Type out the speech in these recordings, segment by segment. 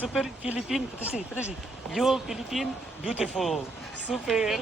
Супер Філіппін. Подожди, подожди. Йо, Філіппін. Beautiful. Супер.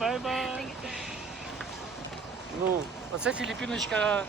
Бай-бай. Ну, оце Філіппіночка,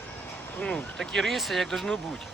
ну, такі риси, як должно бути.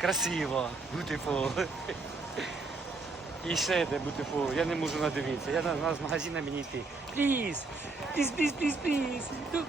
Красиво, beautiful. І ще де beautiful. Я не можу надивитися. Я на, на з магазина мені йти. Please, please, please, please, please. Ну,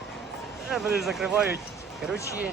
а закривають. Коротше,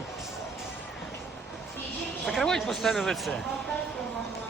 закривають постійно лице.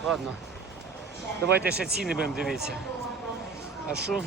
Ладно. Давайте ще ціни будемо дивитися. А що?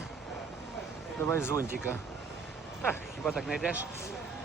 Давай зонтика. А, хіба так знайдеш?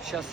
Зараз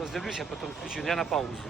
роздивлюся, потім включу. Я на паузу.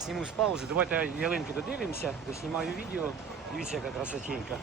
Зніму з паузи. Давайте ялинки додивимося, доснімаю відео. Дивіться, яка красотенька.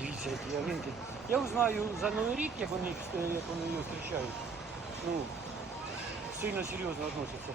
Дивіться, які ялинки. Я узнаю за Новий рік, як вони, е, як вони його зустрічають. Ну, сильно серйозно відносяться.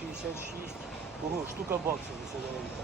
66. Ого, штука баксів за ця ялинка.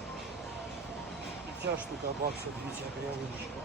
І ця штука баксів, дивіться, яка ялиночка.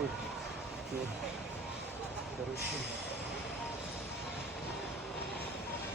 Ой, ні. Короче.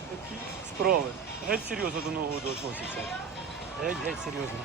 Такі справи. Геть серйозно до Нового року відносяться. Геть, геть серйозно.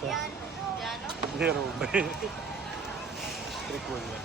Так. Де роби? Прикольно.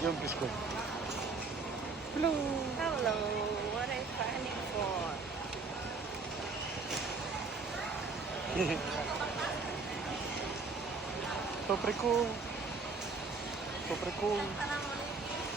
Йдемо пішком. Hello, what are you planning for? То прикол. То прикол.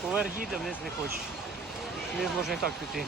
Поверх їде, вниз не хоче. Вниз можна і так піти.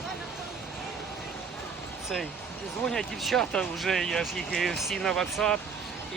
Цей. Дзвонять дівчата, вже я ж їх е, всі на WhatsApp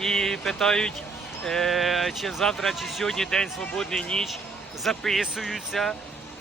і питають, е, чи завтра, чи сьогодні день свободний ніч, записуються.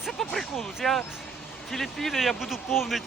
Це по приколу. Я Філіппіни я буду повнить,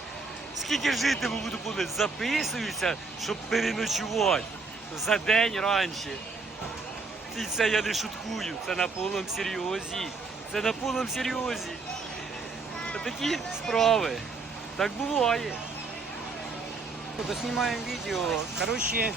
скільки житиму буду повнить, записуються, щоб переночувати за день раніше. І це я не шуткую, це на повному серйозі. Це на повному серйозі. Такі справи. Так буває. Доснімаємо відео. Коротше,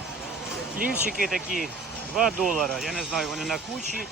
лівчики такі 2 долара. Я не знаю, вони на кучі.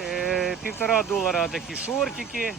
Е, Півтора долара такі шортики.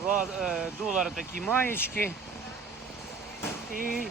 2 е, долара такі маєчки. І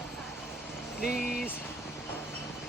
пліз.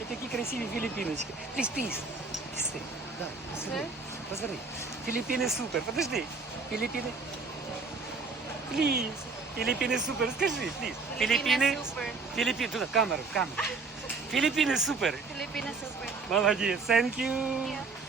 І такі красиві філіппіночки. Пліз, пліз. Пліз. Да. Позови. Філіппіни супер. Подожди. Філіппіни. Пліз. Філіппіни супер. Скажи, пліз. Філіппіни. супер. Філіппіни. Туди, камеру, камеру. Філіппіни супер. Filipina super. Молодець. Thank you.